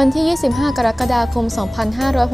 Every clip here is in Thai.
วันที่ 25 กรกฎาคม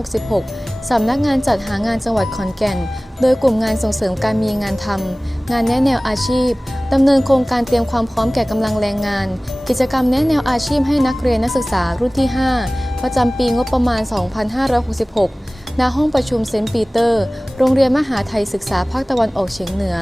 2566 สำนักงานจัดหางานจังหวัดขอนแก่น โดยกลุ่มงานส่งเสริมการมีงานทำ งานแนะแนวอาชีพ ดำเนินโครงการเตรียมความพร้อมแก่กำลังแรงงาน กิจกรรมแนะแนวอาชีพให้นักเรียนนักศึกษารุ่นที่ 5 ประจำปีงบประมาณ 2566 ณ ห้องประชุมเซนต์ปีเตอร์ โรงเรียนมหาไทยศึกษาภาคตะวันออกเฉียงเหนือ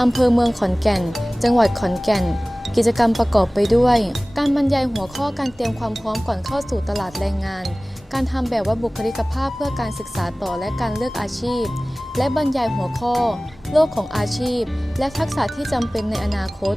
อำเภอเมืองขอนแก่น จังหวัดขอนแก่น กิจกรรมประกอบไปด้วย การบรรยายหัวข้อการเตรียมความพร้อมก่อนเข้าสู่ตลาดแรงงาน การทำแบบว่าบุคลิกภาพเพื่อการศึกษาต่อและการเลือกอาชีพ และบรรยายหัวข้อ โลกของอาชีพ และทักษะที่จำเป็นในอนาคต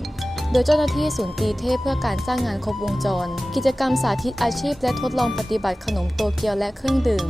โดยเจ้าหน้าที่ศูนย์ตีเทพเพื่อการจ้างงานครบวงจร กิจกรรมสาธิตอาชีพ และทดลองปฏิบัติขนมโตเกียวและเครื่องดื่ม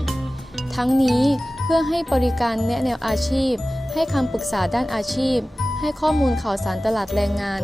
ทั้งนี้เพื่อให้บริการแนะแนวอาชีพ ให้คำปรึกษาด้านอาชีพ ให้ข้อมูลข่าวสารตลาดแรงงาน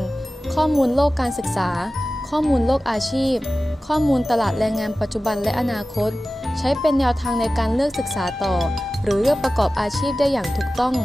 ข้อมูลโลกการศึกษา ข้อมูลโลกอาชีพ ข้อมูลตลาดแรงงานปัจจุบันและอนาคต ใช้เป็นแนวทางในการเลือกศึกษาต่อ หรือเลือกประกอบอาชีพได้อย่างถูกต้อง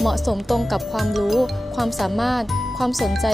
เหมาะสมตรงกับความรู้ ความสามารถ ความสนใจ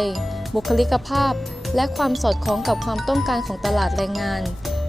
บุคลิกภาพ และความสอดคล้องกับความต้องการของตลาดแรงงาน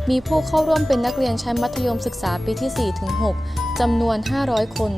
มีผู้เข้าร่วมเป็นนักเรียนชั้นมัธยมศึกษาปีที่ 4-6จำนวน 500 คน